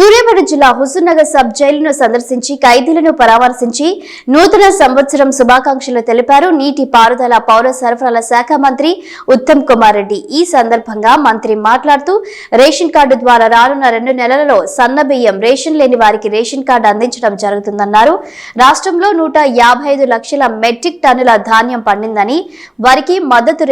సూర్యాపేట జిల్లా హుజూర్నగర్ సబ్ జైలును సందర్శించి ఖైదీలను పరామర్శించి నూతన సంవత్సరం శుభాకాంక్షలు తెలిపారు. నీటి పారుదల పౌర సరఫరాల శాఖ మంత్రి ఉత్తమ్ కుమార్ రెడ్డి. ఈ సందర్భంగా మంత్రి మాట్లాడుతూ రేషన్ కార్డు ద్వారా రానున్న రెండు నెలలలో సన్న బియ్యం రేషన్ లేని వారికి రేషన్ కార్డు అందించడం జరుగుతుందన్నారు. రాష్ట్రంలో నూట యాభై ఐదు లక్షల మెట్రిక్ టన్నుల ధాన్యం పండిందని వారికి మద్దతు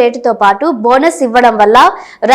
రేటుతో పాటు బోనస్ ఇవ్వడం వల్ల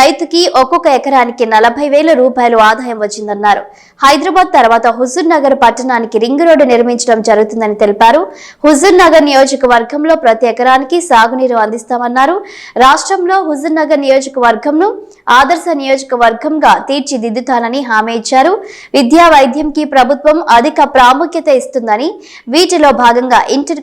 రైతుకి ఒక్కొక్క ఎకరానికి నలభై వేల రూపాయలు ఆదాయం వచ్చిందన్నారు. హైదరాబాద్ తర్వాత హుజూర్ నగర్ పట్టణానికి రింగ్ రోడ్డు నిర్మించడం జరుగుతుందని తెలిపారు. హుజూర్ నగర్ నియోజకవర్గంలో ప్రతి ఎకరానికి సాగునీరు అందిస్తామన్నారు. రాష్ట్రంలో హుజూర్ నగర్ నియోజకవర్గంను ఆదర్శ నియోజకవర్గంగా తీర్చిదిద్దుతానని హామీ ఇచ్చారు. విద్యా వైద్యంకి ప్రభుత్వం అధిక ప్రాముఖ్యత ఇస్తుందని వీటిలో భాగంగా ఇంటర్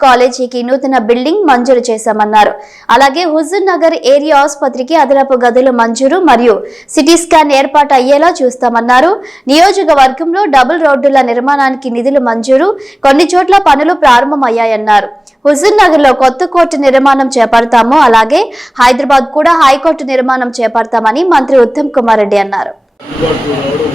కాలేజీకి నూతన బిల్డింగ్ మంజూరు చేశామన్నారు. అలాగే హుజూర్ నగర్ ఏరియా ఆసుపత్రికి అదనపు గదులు మంజూరు మరియు సిటీ స్కాన్ ఏర్పాటు అయ్యేలా చూస్తామన్నారు. నియోజక నియోజకవర్గంలో డబుల్ రోడ్డుల నిర్మాణానికి నిధులు మంజూరు. కొన్ని చోట్ల పనులు ప్రారంభమయ్యాయన్నారు. హుజూర్ నగర్లో కొత్త కోర్టు నిర్మాణం చేపడతాము. అలాగే హైదరాబాద్ కూడా హైకోర్టు నిర్మాణం చేపడతామని మంత్రి ఉత్తమ్ కుమార్ రెడ్డి అన్నారు.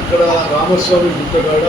అక్కడ రామస్వామి గుట్టగాడ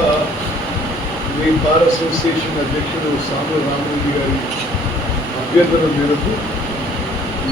మీ బార్ అసోసియేషన్ అధ్యక్షుడు సాము రామరెడ్డి గారి అభ్యర్థన మేరకు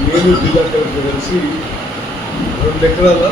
నేను జిల్లా కలెక్టర్ కలిసి రెండు ఎకరాల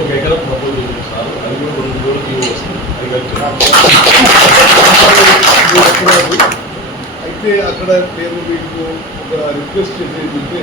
ఒక ఎకరం ప్రపోజ్ చేస్తారు అది కూడా రెండు రోజులు జీవో వస్తుంది. అయితే అక్కడ నేను మీకు ఒక రిక్వెస్ట్ చేసేది ఏంటంటే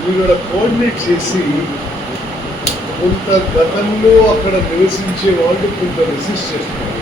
మీరు అక్కడ కోఆర్డినేట్ చేసి కొంత గతంలో అక్కడ నివసించే వాళ్ళు కొంత రెసిస్ట్ చేస్తున్నారు.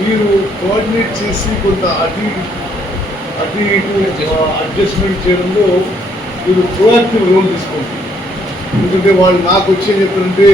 మీరు కోఆర్డినేట్ చేసి కొంత అటు అటు ఇటు అడ్జస్ట్మెంట్ చేయడంలో మీరు ప్రోయాక్టివ్ రోల్ తీసుకోండి. ఎందుకంటే వాళ్ళు నాకు వచ్చి చెప్పారంటే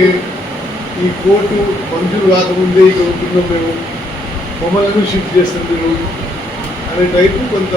ఈ కోర్టు మంజూరు కాకముందే ఇక్కడ ఉంటున్నాం మేము మమ్మల్ని షిఫ్ట్ చేస్తారు మీరు అనే టైపు కొంత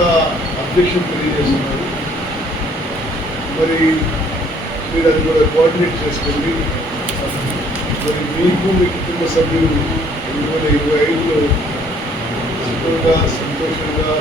అబ్జెక్షన్ తెలియజేస్తున్నారు. మరి మీరు అది కూడా కోఆర్డినేట్ చేసుకోండి. మరి మీకు మీ కుటుంబ సభ్యులు రెండు వేల ఇరవై ఐదులో సుఖంగా సంతోషంగా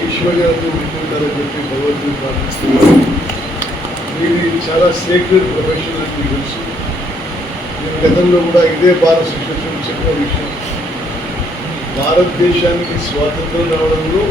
ఐశ్వర్యాలతో ఉంటుంటారని చెప్పి భగవంతుని ప్రార్థిస్తున్నాను మీది చాలా సీక్రెట్ ప్రొఫెషన్ అని మీకు తెలుసు. నేను గతంలో కూడా ఇదే భారత శిక్షణ చెప్పిన విషయం. భారతదేశానికి స్వాతంత్రం రావడంలో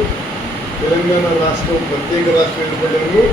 తెలంగాణ రాష్ట్రం ప్రత్యేక రాష్ట్రం ఏర్పడడంలో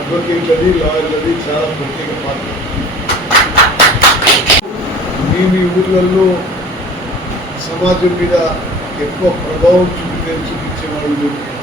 అడ్వకేట్లది లాయర్లది చాలా ప్రత్యేక పాత్ర. మీ మీ ఊర్లలో సమాజం మీద ఎక్కువ ప్రభావం చూపితే చూపించే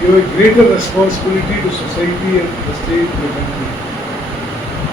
you you greater responsibility to society and the state country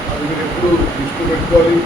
అది మీరు ఎప్పుడు దృష్టి పెట్టుకోవాలి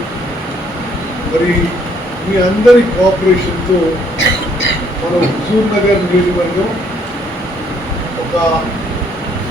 మరి మీ అందరి కోఆపరేషన్తో మన హుజూర్ నగర్ నియోజకవర్గం ఒక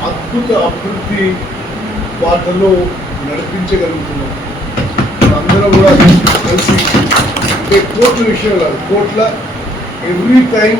అద్భుత అభివృద్ధి బాటలో నడిపించగలుగుతున్నాం. అందరం కూడా కలిసి అంటే కోర్టు విషయంలో కాదు కోర్టుల ఎవ్రీ టైం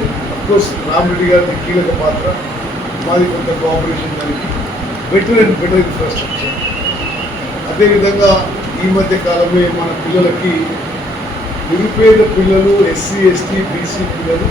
కోర్స్ రామరెడ్డి గారి కీలక పాత్ర. మాది కొంత కోఆపరేషన్ దానికి. బెటర్ అండ్ బెటర్ ఇన్ఫ్రాస్ట్రక్చర్ అదేవిధంగా ఈ మధ్య కాలంలో మన పిల్లలకి నిరుపేద పిల్లలు ఎస్సీ ఎస్టీ బీసీ పిల్లలు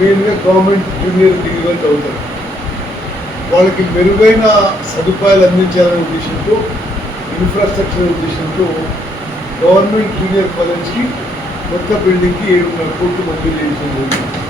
మెయిన్గా గవర్నమెంట్ జూనియర్ డిగ్రీలో చదువుతారు. వాళ్ళకి మెరుగైన సదుపాయాలు అందించాలనే ఉద్దేశంతో ఇన్ఫ్రాస్ట్రక్చర్ ఉద్దేశంతో గవర్నమెంట్ జూనియర్ కాలేజ్కి కొత్త బిల్డింగ్కి ఏడున్నర కోట్లు మంజూరు చేయడం జరిగింది.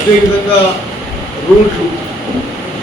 అదేవిధంగా రోడ్లు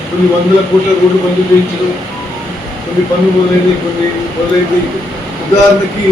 కొన్ని వందల కోట్ల రోడ్లు మంజూరు చేయించడం కొన్ని పనులు మొదలైనవి కొన్ని మొదలైనవి. ఉదాహరణకి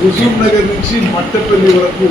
హుజూర్ నగర్ నుంచి మట్టపల్లి వరకు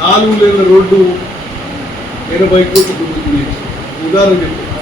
నాలుగు లేన్ల రోడ్డు ఎనభై కోట్లు మంజూరు ఉదాహరణ చెప్తున్నా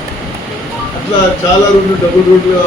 అట్లా చాలా రోడ్లు డబుల్ రోడ్లుగా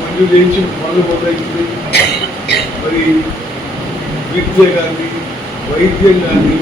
మంజూరు చేయించి పనులు మొదలైంది. మరి విద్య కానీ వైద్యం కానీ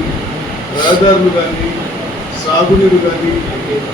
రహదారులు కానీ సాగునీరు కానీ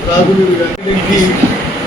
సాగునీరు కానీ దీనికి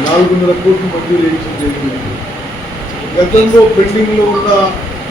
నాలుగున్నర కోట్లు మంజూరు చేయించడం జరిగింది గతంలో పెండింగ్లో ఉన్న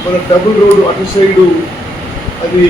మన డబుల్ రోడ్డు అటు సైడు అది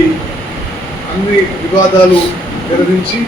అన్ని వివాదాలు విరమించి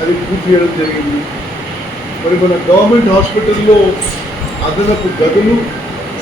అది పూర్తి చేయడం జరిగింది. మరి మన గవర్నమెంట్ హాస్పిటల్లో అదనపు గదులు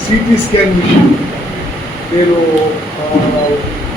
సిటీ స్కాన్ మిషన్. నేను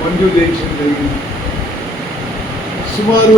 మంజూరు చేయించడం జరిగింది. సుమారు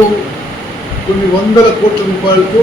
కొన్ని వందల కోట్ల రూపాయలతో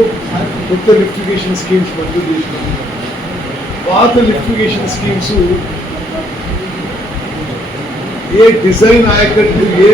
కొత్త లిఫ్టిగేషన్ స్కీమ్స్ మంజూరు చేసినాం పాత లిఫ్టిగేషన్ స్కీమ్స్ ఏ డిజైన్ ఆయకట్టు ఏ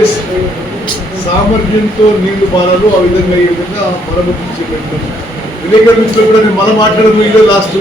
సామర్థ్యంతో నీళ్ళు పారాలో ఆ విధంగా ఈ విధంగా మరమ్మతు చేపట్టాం విలేకరుల మిత్రులు కూడా నేను మనం మాట్లాడడం ఇదే లాస్ట్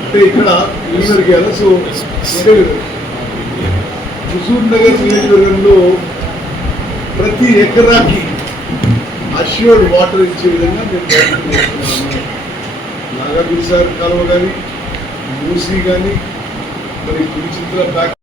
అంటే ఇక్కడ యూనివర్కి వెళ్ళాలి సో అంటే హుజూర్ నగర్ నియోజకవర్గంలో ప్రతి ఎకరాకి అష్యూర్డ్ వాటర్ ఇచ్చే విధంగా మేము ప్రయత్నిస్తున్నాము నాగార్జున సార్ కాలువ కానీ మూసీ కానీ మరి కుడిచిత్ర బ్యాక్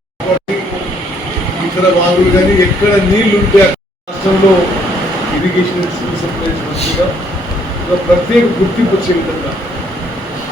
ఇతర వాగులు కానీ ఎక్కడ నీళ్ళు ఉంటే రాష్ట్రంలో ఇరిగేషన్ సప్లైస్ మంత్రిగా ఒక ప్రత్యేక గుర్తింపు వచ్చే విధంగా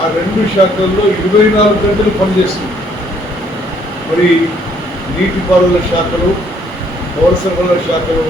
ఆ రెండు శాఖల్లో ఇరవై నాలుగు గంటలు పనిచేస్తుంది. మరి నీటిపారుదల శాఖలు పౌర సరఫరాల శాఖలు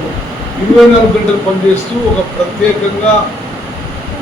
ఇరవై నాలుగు గంటలు పనిచేస్తూ ఒక ప్రత్యేకంగా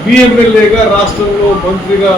మీ ఎమ్మెల్యేగా రాష్ట్రంలో మంత్రిగా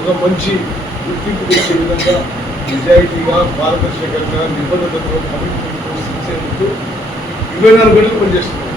ఒక మంచి గుర్తింపు తెచ్చే విధంగా నిజాయితీగా పారదర్శకంగా నిబద్ధతతో కమిట్మెంట్తో సిన్సియర్తో ఇరవై నాలుగు గంటలు పనిచేస్తున్నాం.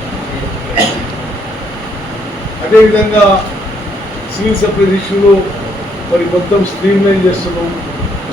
అదేవిధంగా సివిల్ సప్లైస్ ఇష్యూలో మరి మొత్తం స్ట్రీమ్ లైన్ చేస్తున్నాం.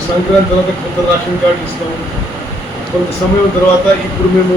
సంక్రాంతి తర్వాత కొత్త రేషన్ కార్డు ఇస్తాం కొంత సమయం తర్వాత ఇప్పుడు మేము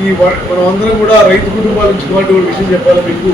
ఈ వ- మనం అందరం కూడా రైతు కుటుంబాల నుంచి కాబట్టి ఒక విషయం చెప్పాలి మీకు.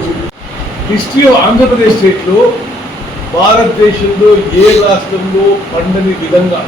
హిస్టరీ ఆఫ్ ఆంధ్రప్రదేశ్ స్టేట్లో భారతదేశంలో ఏ రాష్ట్రంలో పండని విధంగా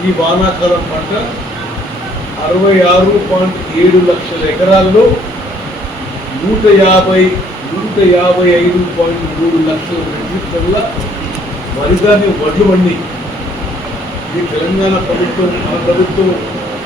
ఈ వానాకాలం పంట అరవై ఆరు పాయింట్ ఏడు లక్షల ఎకరాల్లో నూట యాభై నూట యాభై ఐదు పాయింట్ మూడు లక్షల మెట్రిక్ టన్ల వరిధాన్యం వడ్లు పండి ఈ తెలంగాణ ప్రభుత్వం మన ప్రభుత్వం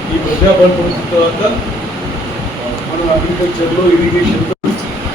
ఈ ప్రజాపాలన ప్రభుత్వం తర్వాత మన అగ్రికల్చర్లో ఇరిగేషన్లో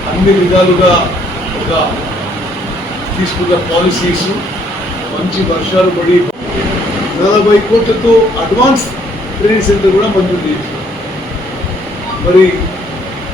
అన్ని విధాలుగా ఒక తీసుకున్న పాలసీస్ మంచి వర్షాలు పడి నలభై కోట్లతో అడ్వాన్స్ ట్రైనింగ్ సెంటర్ కూడా మంజూరు చేసింది మరి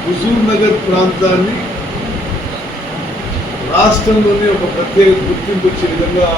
హుజూర్ నగర్ ప్రాంతాన్ని రాష్ట్రంలోనే ఒక ప్రత్యేక గుర్తింపు వచ్చే విధంగా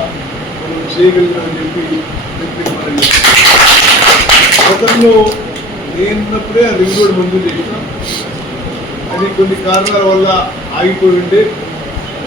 మనం చేయగలిగామని చెప్పి చెప్పి గతంలో నేనున్నప్పుడే ఆ రింగ్ రోడ్ మంజూరు చేసినాం. అది కొన్ని కారణాల వల్ల ఆగిపోయి ఉండే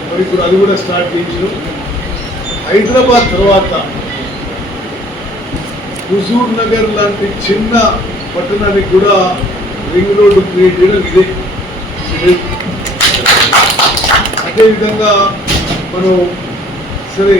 మరి ఇప్పుడు అది కూడా స్టార్ట్ చేసినాం. హైదరాబాద్ తర్వాత హుజూర్ నగర్ లాంటి చిన్న పట్టణానికి కూడా రింగ్ రోడ్డు క్రియేట్ చేయడం ఇదే. అదేవిధంగా మనం సరే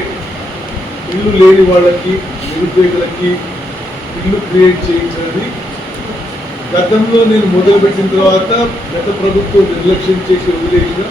ఇల్లు లేని వాళ్ళకి నిరుపేదలకి ఇల్లు క్రియేట్ చేయించాలని గతంలో నేను మొదలుపెట్టిన తర్వాత గత ప్రభుత్వం నిర్లక్ష్యం చేసి వదిలేసిన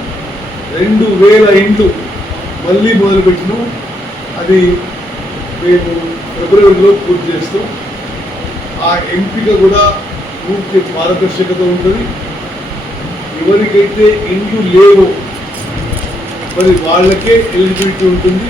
రెండు వేల ఇండ్లు మళ్ళీ మొదలుపెట్టిన. అది మేము ఫిబ్రవరిలో పూర్తి చేస్తాం. ఆ ఎంపిక కూడా పూర్తి పారదర్శకత ఉంటుంది. ఎవరికైతే ఇండ్లు లేవో మరి వాళ్ళకే ఎలిజిబిలిటీ ఉంటుంది.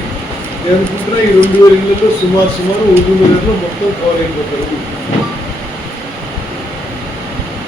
నేను ఈ రెండు వేల ఇళ్ళలో సుమారు సుమారు హుజూర్ నగర్లో మొత్తం కవర్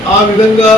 ఆ విధంగా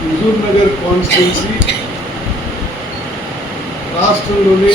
హుజూర్ నగర్ కాన్స్టిట్యున్సీ రాష్ట్రంలోనే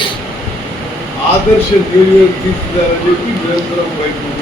ఆదర్శ నియోజకవర్గం తీర్చిదారని చెప్పి నిరంతరం ప్రయత్నం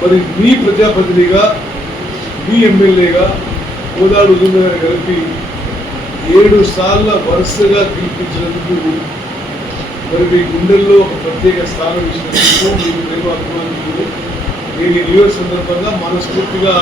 మరి మీ ప్రజాప్రతినిధిగా మీ ఎమ్మెల్యేగా కోదాడు హుజూర్ నగర్ కలిపి ఏడు సార్ల వరుసగా గెలిపించినందుకు మరి మీ గుండెల్లో ఒక ప్రత్యేక స్థానం ఇచ్చినందుకు మీకు ప్రేమ అభిమానులు నేను ఈ న్యూ ఇయర్ సందర్భంగా మనస్ఫూర్తిగా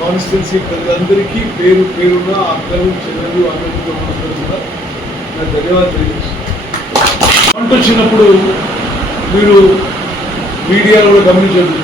కాన్స్టిట్యున్సీ ప్రజలందరికీ పేరు పేరున్న అక్కలు చెల్లెలు అందరికీ మనసులో కూడా నా ధన్యవాదాలు తెలియజేస్తాను పంట వచ్చినప్పుడు మీరు మీడియాలో కూడా గమనించండి.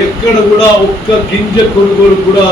ఎక్కడ కూడా ఒక్క గింజ కొనుగోలు కూడా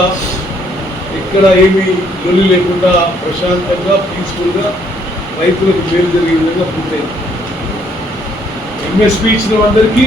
ఎక్కడ ఏమీ లొల్లి లేకుండా ప్రశాంతంగా పీస్ఫుల్గా రైతులకు మేలు జరిగే విధంగా పూర్తయింది. ఎంఎస్పీ ఇచ్చిన అందరికీ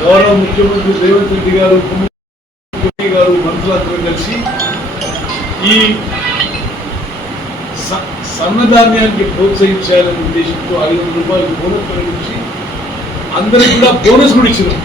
గౌరవ ముఖ్యమంత్రి రేవంత్ రెడ్డి గారు ఉప ముఖ్యమంత్రి గారు మంత్రులందరూ కలిసి ఈ స- సన్నధాన్యానికి ప్రోత్సహించాలనే ఉద్దేశంతో ఐదు వందల రూపాయలు బోనస్ ప్రకటించి అందరికి కూడా బోనస్ కూడా ఇచ్చినాం.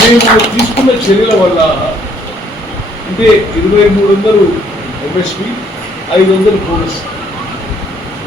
మేము తీసుకున్న చర్యల వల్ల అంటే ఇరవై మూడు వందలు ఎంఎస్పి ఐదు వందలు బోనస్.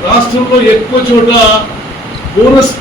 రాష్ట్రంలో ఎక్కువ చోట బోనస్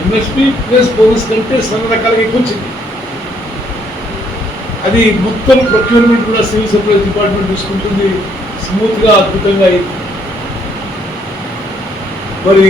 ఎంఎస్పి ప్లస్ బోనస్ కంటే సన్న రకాలుగా ఎక్కువ వచ్చింది అది మొత్తం ప్రొక్యూర్మెంట్ కూడా సివిల్ సప్లైస్ డిపార్ట్మెంట్ చూసుకుంటుంది. స్మూత్గా అద్భుతంగా అయింది. మరి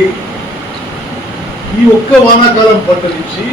ఈ ఒక్క వానాకాలం పంట నుంచి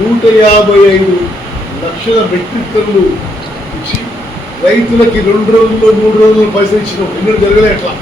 నూట యాభై ఐదు లక్షల మెట్రిక్ టన్నులు రైతులకి రెండు రోజుల్లో మూడు రోజుల్లో పైసలు ఇచ్చినాం. ఎన్నడూ జరగలే అట్లా.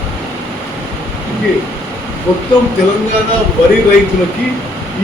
ఇది మొత్తం తెలంగాణ వరి రైతులకి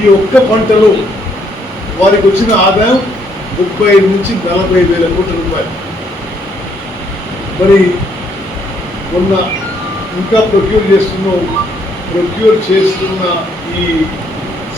ఈ ఒక్క పంటలో వారికి వచ్చిన ఆదాయం ముప్పై ఐదు నుంచి నలభై వేల కోట్ల రూపాయలు. మరి మొన్న ఇంకా ప్రొక్యూర్ చేస్తున్నాం ప్రొక్యూర్ చేస్తున్న ఈ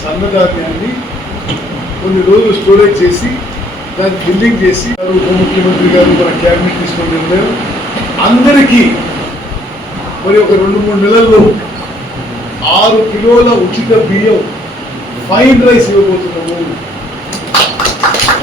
సన్నధాన్యాన్ని కొన్ని రోజులు స్టోరేజ్ చేసి దాన్ని బిల్డింగ్ చేసి ఉప ముఖ్యమంత్రి గారు మన క్యాబినెట్ తీసుకొని వెళ్ళారు. అందరికీ మరి ఒక రెండు మూడు నెలల్లో ఆరు కిలోల ఉచిత బియ్యం ఫైన్ రైస్ ఇవ్వబోతున్నాము.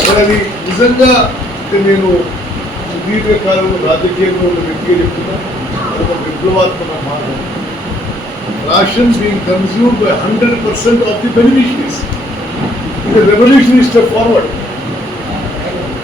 మరి అది నిజంగా నేను దీర్ఘకాలంలో రాజకీయంలో ఉన్న వ్యక్తిగా చెప్తున్నా ఒక విప్లవాత్మక మార్గం. Rations being consume by hundred percent of the beneficiaries ఇది రెవల్యూషనరీ స్టెప్ ఫార్వర్డ్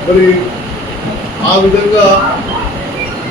మరి ఆ విధంగా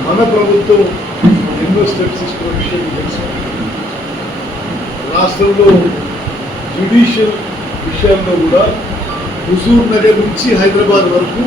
మన ప్రభుత్వం ఎన్నో స్టెప్స్ తీసుకున్న విషయం తెలుసు. రాష్ట్రంలో జ్యుడిషియల్ విషయాల్లో కూడా హుజూర్ నగర్ నుంచి హైదరాబాద్ వరకు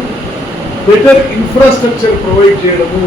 బెటర్ ఇన్ఫ్రాస్ట్రక్చర్ ప్రొవైడ్ చేయడము.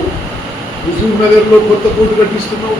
హుజూర్ నగర్లో కొత్త కోర్టు కట్టిస్తున్నాం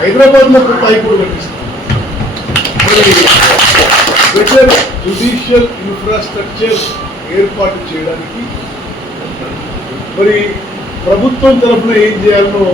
హైదరాబాద్లో కొత్త హైకోర్టు కట్టిస్తున్నాం. మరి బెటర్ జ్యుడిషియల్ ఇన్ఫ్రాస్ట్రక్చర్ ఏర్పాటు చేయడానికి మరి ప్రభుత్వం తరఫున ఏం చేయాలనో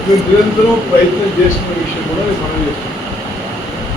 మేము నిరంతరం ప్రయత్నం చేస్తున్న విషయం కూడా నేను మనం చేస్తున్నాం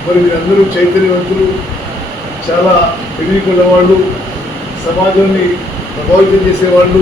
మరి మీరందరూ చైతన్యవంతులు చాలా తెలివికల వాళ్ళు సమాజాన్ని ప్రభావితం చేసేవాళ్ళు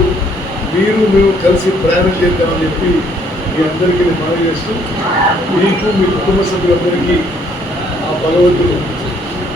మీరు మేము కలిసి ప్రయాణం చేద్దామని చెప్పి మీ అందరికీ నేను మనవి చేస్తూ మీకు మీ కుటుంబ సభ్యులందరికీ ఆ భగవంతుడు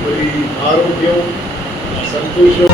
మరి ఆరోగ్యం సంతోషం.